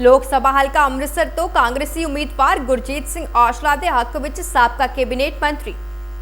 ਲੋਕ ਸਭਾ ਹਲਕਾ ਅੰਮ੍ਰਿਤਸਰ ਤੋਂ ਕਾਂਗਰਸੀ ਉਮੀਦਵਾਰ ਗੁਰਜੀਤ ਸਿੰਘ ਔਜਲਾ ਦੇ ਹੱਕ ਵਿੱਚ ਸਾਬਕਾ ਕੈਬਨਿਟ ਮੰਤਰੀ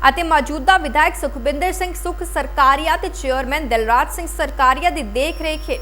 ਅਤੇ ਮੌਜੂਦਾ ਵਿਧਾਇਕ ਸੁਖਬਿੰਦਰ ਸਿੰਘ ਸੁਖ ਸਰਕਾਰੀਆ ਤੇ ਚੇਅਰਮੈਨ ਦਿਲਰਾਜ ਸਿੰਘ ਸਰਕਾਰੀਆ ਦੀ ਦੇਖ-ਰੇਖ ਹੇਠ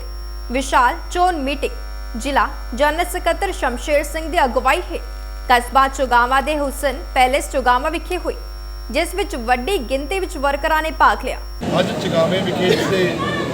ਵਿਸ਼ਾਲ ਚੋਣ ਮੀਟਿੰਗ, ਜ਼ਿਲ੍ਹਾ ਜਨਰਲ ਸਕੱਤਰ ਸ਼ਮਸ਼ੇਰ ਸਿੰਘ ਦੀ ਅਗਵਾਈ ਹੇਠ ਕਸਬਾ ਚੁਗਾਵਾ ਦੇ ਹੁਸਨ ਪੈਲੇਸ ਚੁਗਾਵਾ ਵਿਖੇ ਹੋਈ, ਜਿਸ ਵਿੱਚ ਵੱਡੀ ਗਿਣਤੀ ਵਿੱਚ ਵਰਕਰਾਂ ਨੇ ਭਾਗ ਲਿਆ। ਅੱਜ ਚਗਾਵੇਂ ਵਿਖੇ ਤੇ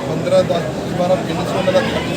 15 10 12 ਪਿੰਡ ਸੀ ਦਾ ਖਰਚ ਸੀ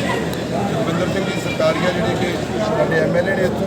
ਜਗਵਿੰਦਰ ਸਿੰਘ ਜੀ ਸਰਕਾਰੀਆ ਜਿਹੜੇ ਕਿ ਸਾਡੇ ਐਮਐਲਏ ਨੇ ਇੱਥੋਂ,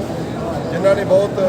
ਜਿਨ੍ਹਾਂ ਨੇ ਬਹੁਤ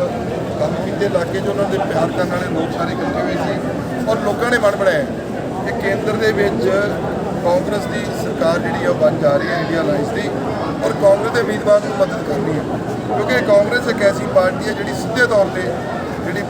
ਕੰਮ ਕੀਤੇ ਇਲਾਕੇ 'ਚ ਉਹਨਾਂ ਦੇ ਪਿਆਰ ਕਰਨ ਵਾਲੇ ਲੋਕ ਸਾਰੇ ਇਕੱਠੇ ਹੋਏ ਸੀ ਔਰ ਲੋਕਾਂ ਨੇ ਮਨ ਬਣਾਇਆ ਕਿ ਕੇਂਦਰ ਦੇ ਵਿੱਚ ਕਾਂਗਰਸ ਦੀ ਸਰਕਾਰ ਜਿਹੜੀ ਆ ਉਹ ਬਣ ਜਾ ਰਹੀ ਹੈ ਇੰਡੀਆ ਅਲਾਈਅੰਸ ਦੀ ਔਰ ਕਾਂਗਰਸ ਦੇ ਉਮੀਦਵਾਰ ਨੂੰ ਮਦਦ ਕਰਨੀ ਹੈ। ਕਿਉਂਕਿ ਕਾਂਗਰਸ ਇੱਕ ਐਸੀ ਪਾਰਟੀ ਹੈ ਜਿਹੜੀ ਸਿੱਧੇ ਤੌਰ ਤੇ ਜਿਹੜੀ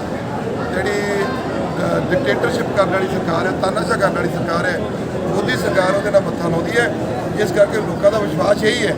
ਜਿਹੜੀ ਡਿਕਟੇਟਰਸ਼ਿਪ ਕਰਨ ਵਾਲੀ ਸਰਕਾਰ ਹੈ, ਤਾਨਾਸ਼ਾਹ ਕਰਨ ਵਾਲੀ ਸਰਕਾਰ ਹੈ ਮੋਦੀ ਸਰਕਾਰ ਉਹਦੇ ਨਾਲ ਮੱਥਾ ਲਾਉਂਦੀ ਹੈ। ਇਸ ਕਰਕੇ ਲੋਕਾਂ ਦਾ ਵਿਸ਼ਵਾਸ ਇਹੀ ਹੈ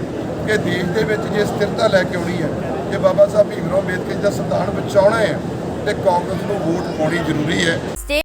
ਕਿ ਦੇਸ਼ ਦੇ ਵਿੱਚ ਜੇ ਸਥਿਰਤਾ ਲੈ ਕੇ ਆਉਣੀ ਹੈ, ਜੇ ਬਾਬਾ ਸਾਹਿਬ ਭੀਮ ਰਾਓ ਅੰਬੇਦਕਰ ਜੀ ਦਾ ਸੰਵਿਧਾਨ ਬਚਾਉਣਾ ਹੈ, ਤੇ ਕਾਂਗਰਸ ਨੂੰ ਵੋਟ ਪਾਉਣੀ ਜ਼ਰੂਰੀ ਹੈ।